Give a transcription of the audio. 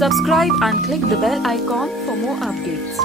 Subscribe and click the bell icon for more updates.